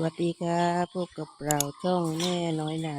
วัสดีครับพบกับเราช่องแม่น้อยหนา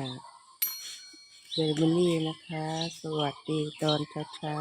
เบอร์มิลี่นะคะ สวัสดีตอนเช้าเช้า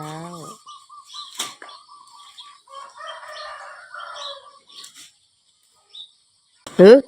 ๆเฮ้ย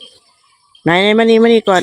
ไหนไหนมานี่มานี่ก่อน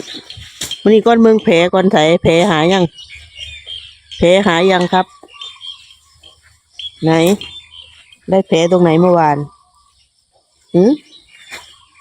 มานี่ก่อนมืองแผลก่อนไถแผลหายยังแผลหายยังครับ ไหน ได้แผลตรงไหนเมื่อวานหืม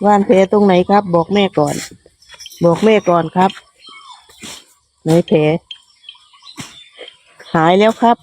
ว่านแผลตรงไหนครับ บอกแม่ก่อน บอกแม่ก่อนครับไหนแผลหายแล้วครับ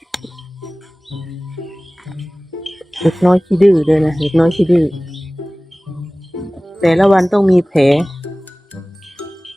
เด็กน้อยขี้ดื้อด้วยนะเด็กน้อยขี้ดื้อแต่ละวันต้องมีแผล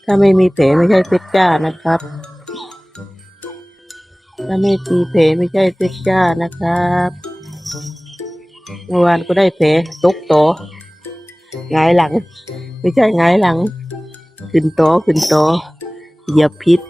ถ้าไม่มีแผลไม่ใช่เพชรจ้านะครับ ถ้าไม่มีแผลไม่ใช่เพชรจ้านะครับ เมื่อวานก็ได้แผลตกโตอ งายหลัง ไม่ใช่งายหลัง ขึ้นโตขึ้นโตเหยียบพิษ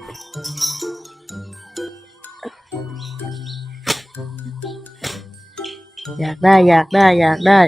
อยากได้อยากได้อยากได้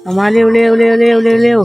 เอามาเร็วเร็วเร็วเร็วเร็วเร็ว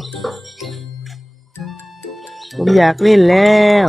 ผมอยากเล่นแล้ว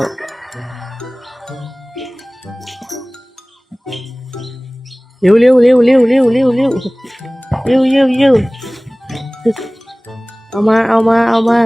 เร็วเร็วเร็วเร็วเร็วเร็วเร็วเร็วเร็ว เอามา เอามา เอามา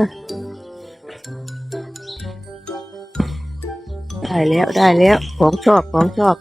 ได้แล้วได้แล้วของชอบของชอบ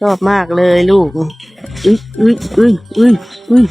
ชอบมากเลยลูกอุ้ยอุ้ยอุ้ยอุ้ยอุ้ย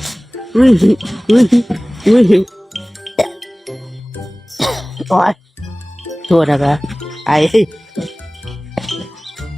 อุ้ยอุ้ยอุ้ยโอ้ยโทษนะคะไอ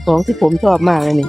ของที่ผมชอบมากเลยนี่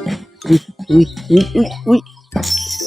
อุ้ยอุ้ยอุ้ยอุ้ย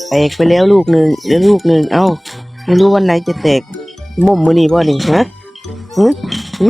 แตกไปแล้วลูกหนึ่งแล้วลูกหนึ่งเอ้า ไม่รู้วันไหนจะแตก มุมมือนี่บ่นี่ฮะหึหึ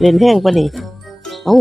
เล่นแห้งปะนี่เอ้า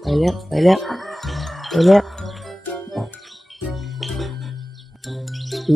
ไปแล้วไปแล้วไปแล้ว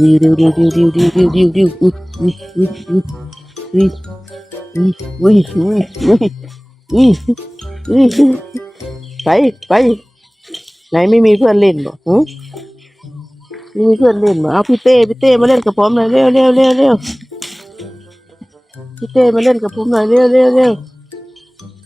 ดิวดิวดิวดิวดิวดิวดิวดิวดิวอุ้ยอุ้ยอุ้ยอุ้ยอุ้ยอุ้ยอุ้ยอุ้ยอุ้ยอุ้ยอุ้ยไปไปไหนไม่มีเพื่อนเล่นบ่หึไม่มีเพื่อนเล่นบ่เอาพี่เต้พี่เต้มาเล่นกับผมหน่อยเร็วเร็วเร็วเร็ว พี่เต้มาเล่นกับผมหน่อยเร็วเร็วเร็ว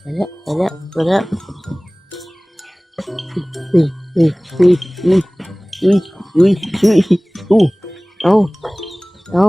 ไปแล้วไปแล้วไปแล้วอุ้ยอุ้ยอุ้ยอุ้ยอุ้ยอุ้ยอุ้ยอู้เอาเอา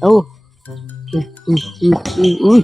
เอาอุ้ยอุ้ยอุ้ยอุ้ย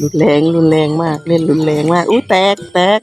รุนแรงรุนแรงมากเล่นรุนแรงมากอู้แตกแตก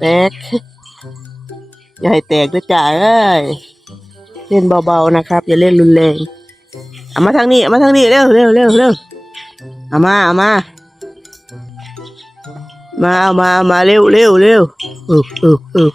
แตกอย่าให้แตกด้วยจ่าเอ้ยเล่นเบาๆนะครับ อย่าเล่นรุนแรง เอามาทางนี้เอามาทางนี้เร็วเร็วเร็วเร็วเอามาเอามา มาเอามาเอามาเร็วเร็วเร็วเออเออเออ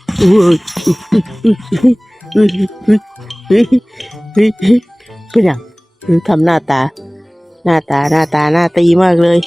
เป็นอย่างทำหน้าตา หน้าตาหน้าตาหน้าตีมากเลย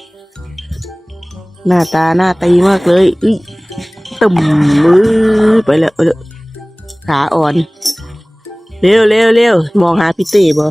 หน้าตาหน้าตีมากเลยอุ้ยตุ่มมือไปแล้วไปแล้วขาอ่อน เร็วเร็วเร็วมองหาพี่เต้บ่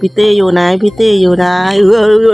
พี่เต้อยู่ไหนพี่เต้อยู่ไหนเออ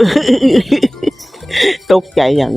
ตกใจอย่าง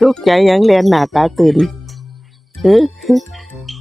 ตกใจอย่างเรียนหนาตาตื่นเออ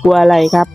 กลัวอะไรครับ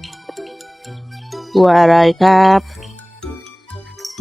กลัวอะไรครับ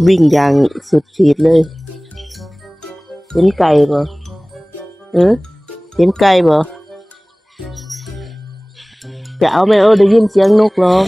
วิ่งอย่างสุดขีดเลยเห็นไก่บ่เออเห็นไก่บ่จะเอาไหมเออได้ยินเสียงนกร้อง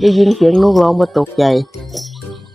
ได้ยินเสียงนกร้องมาตกใจ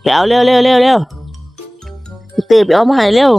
ไปเอาเร็วเร็วเร็วเร็วพี่เต้ไปเอามาให้เร็ว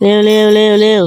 เร็วเร็วเร็วเร็ว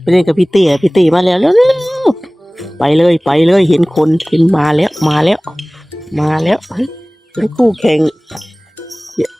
ไปเล่นกับพี่เต้อะพี่เต้มาแล้วเร็วเร็วไปเลยไปเลยเห็นคนเห็นมาแล้วมาแล้ว มาแล้วเฮ้ยเป็นคู่แข่ง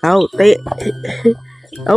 เอาเตะเอา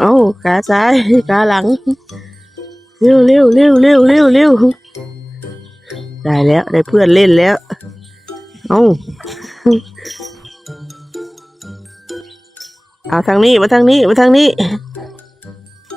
เอาขาซ้ายขาหลัง เร็วเร็วเร็วเร็วเร็วเร็วได้แล้ว ได้เพื่อนเล่นแล้ว เอาเอาทางนี้มาทางนี้มาทางนี้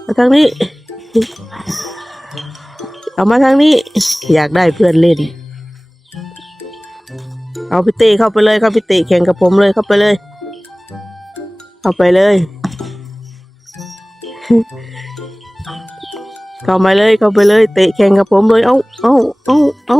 มาทางนี้ เอามาทางนี้ อยากได้เพื่อนเล่น เอาพี่เต้เข้าไปเลยเข้าพี่เต้แข่งกับผมเลยเข้าไปเลย เข้าไปเลย เข้ามาเลยเข้าไปเลย เตะแข่งกับผมเลยเอาเอาเอาเอา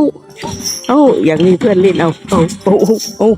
เอาอย่างนี้เพื่อนเล่นเอาเอาเอาเอาเอา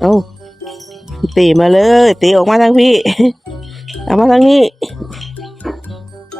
เอาตะมาเลยเตะออกมาทางพี่เอามาทางนี้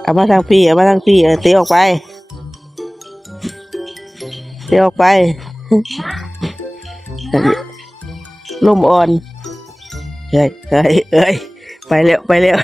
เอามาทางพี่เอามาทางพี่เออเตะออกไปเตะออกไปลมอ่อนเฮ้ยเฮ้ยเฮ้ยไปแล้วไปแล้ว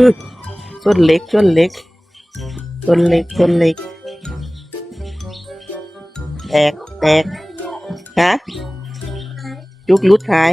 อือต้นเล็กต้นเล็กต้นเล็กต้นเล็ก แตกแตกฮะจุกลุดหาย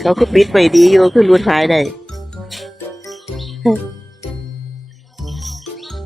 เขาก็ปิดไปดีอยู่คือลุดหายได้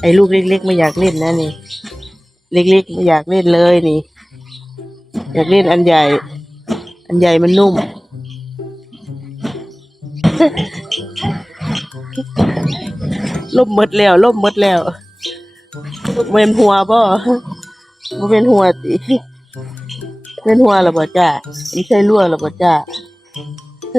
ไอ้ลูกเล็กๆไม่อยากเล่นนะนี่ เล็กๆไม่อยากเล่นเลยนี่ อยากเล่นอันใหญ่ อันใหญ่มันนุ่ม ล่มหมดแล้วล่มหมดแล้วเวนหัวบ่บ่เป็นหัวติเป็นหัวหรอบ่จ้าไม่ใช่รั่วหรอบ่จ้า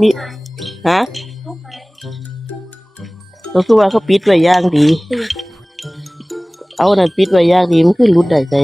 มีฮะก็คือว่าเขาปิดไว้ย่างดี เอานั่นปิดไว้ย่างดีมันขึ้นรุดได้ไส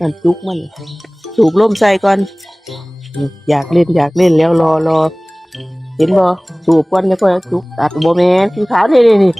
นั่นจุกมัน สูบลมใส่ก่อน อยากเล่นอยากเล่นแล้วรอรอ เห็นบ่สูบก่อนแล้วก็จุกตัดบ่แม่นสีขาวนี่นี่นี่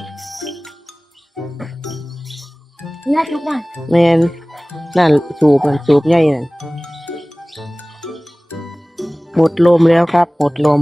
น่าจุกน่ะแม่นนั่นสูบมันสูบใหญ่นั่นหมดลมแล้วครับ หมดลม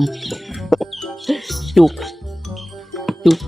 จุก จุก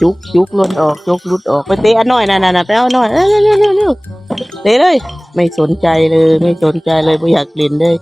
จุกจุกหลุดออกจุกหลุดออกไปเตะอันน้อยน่ะน่ะน่ะไปเอาหน่อยเร็วเร็วเร็วเร็วเตะเลย ไม่สนใจเลย ไม่สนใจเลยไม่อยากเล่นเลย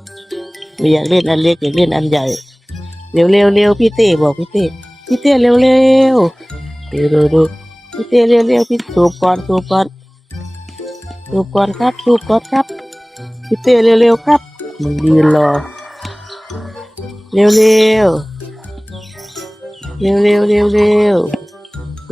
ไม่อยากเล่นอันเล็กอยากเล่นอันใหญ่ เร็วเร็วเร็วพี่เต้บอกพี่เต้พี่เต้เร็วเร็วดูดูดูพี่เต้เร็วเร็วพี่สูบก่อนสูบก่อนสูบก่อนครับสูบก่อนครับพี่เต้เร็วเร็วครับมึงยืนรอเร็วเร็วเร็วเร็วเร็วเร็ว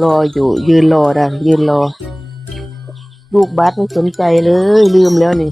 รออยู่ยืนรอนะยืนรอ ลูกบาสไม่สนใจเลยลืมแล้วนี่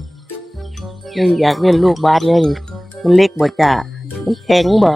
ไม่อยากเล่นลูกบาสแล้วนี่มันเล็กบ่จ่ามันแข็งบ่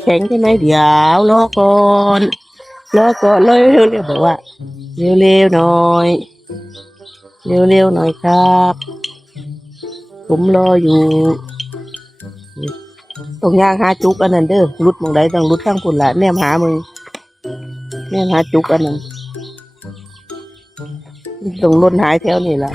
แข็งใช่ไหมเดี๋ยวรอก่อนรอก่อนเลยเร็วๆบอกว่าเร็วๆหน่อยเร็วๆหน่อยครับ ผมรออยู่ตรงย่างหาจุกอันนั้นเด้อรุดมองใดต้องรุดข้างพุ่นละแนมหามึงแนมหาจุกอันนั้นตรงล้นหายแถวนี่แหละ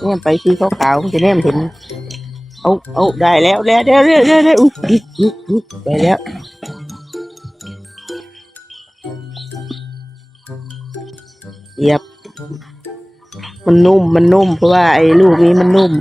เนี่ยไปที่ขาวๆมันจะแนมเห็น เอาเอาได้แล้วแล้วเดี๋ยวเดี๋ยวเดี๋ยวเดี๋ยวอุ๊ยอุ๊ยอุ๊ยอุ๊ยไปแล้วเหยียบ มันนุ่มมันนุ่ม เพราะว่าไอ้ลูกนี้มันนุ่ม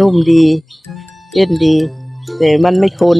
นุ่มดีเล่นดี แต่มันไม่ทน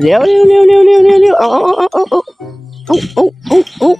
เร็วเร็วเร็วเร็วเร็วเร็วเร็วเอาเอาเอาเอาเอาเอาเอาเอาเอา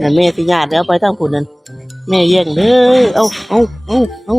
นั่นแม่สิญาติแล้วไปทางผุนนั่นแม่แย่งเด้อเอาเอาเอาเอา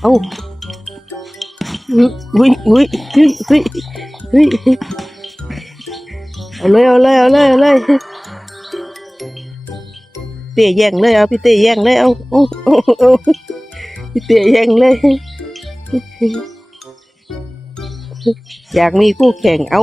เอาอุ้ยอุ้ยอุ้ยอุ้ยอุ้ยอุ้ยเอาเลยเอาเลยเอาเลยเอาเลยเตี้ยแย่งเลยเอาพี่เตี้ยแย่งเลยเอาเอาเอาเอาพี่เตี้ยแย่งเลยอยากมีคู่แข่งเอา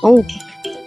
เอา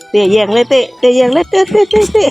เตะแย่งเลยเตะเตะแย่งเลยเตะเตะเตะ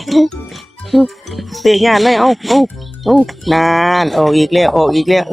เตะงานเลยเอ้าเอ้าเอ้านานออกอีกแล้วออกอีกแล้ว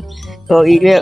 ออกอีกแล้ว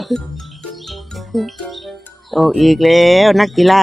ออกอีกแล้ว นักกีฬา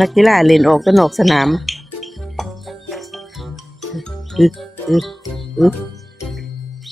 นักกีฬาเล่นออกสนอกสนามอึอึอึ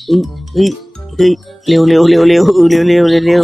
อึอึอึเร็วเร็วเร็วเร็วเร็วเร็วเร็ว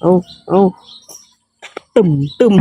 เอาเอาตึมตึม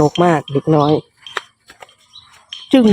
นกมากเด็กน้อย จึง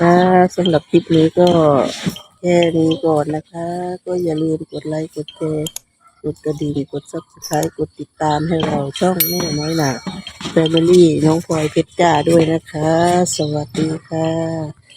นะสำหรับคลิปนี้ก็แค่นี้ก่อนนะคะ ก็อย่าลืมกดไลค์ กดแชร์ กดกระดิ่ง กดซับสไครต์กดติดตามให้เราช่องแม่น้อยหนาแฟมิลี่น้องพลอยเพชรจ้าด้วยนะคะ สวัสดีค่ะ